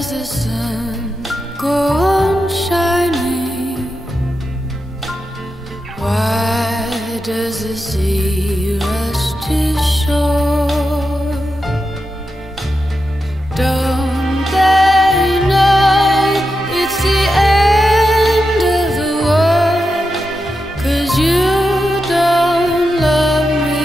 Does the sun go on shining? Why does the sea rush to shore? Don't they know it's the end of the world? You don't love me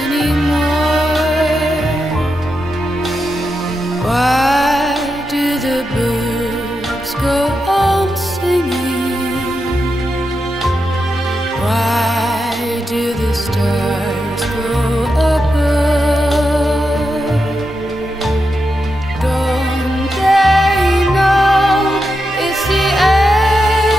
anymore. Why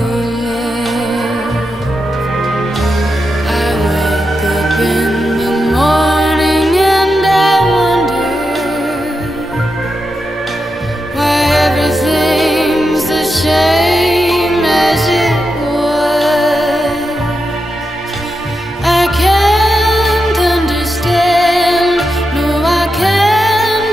love.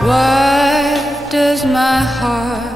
Why does my heart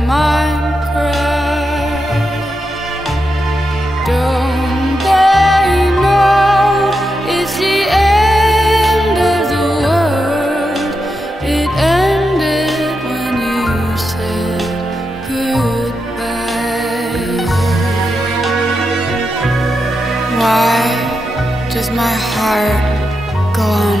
does my heart go on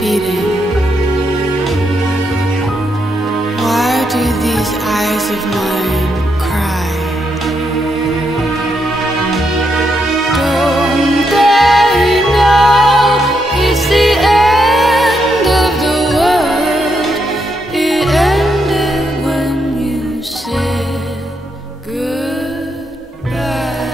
beating? Why do these eyes of mine?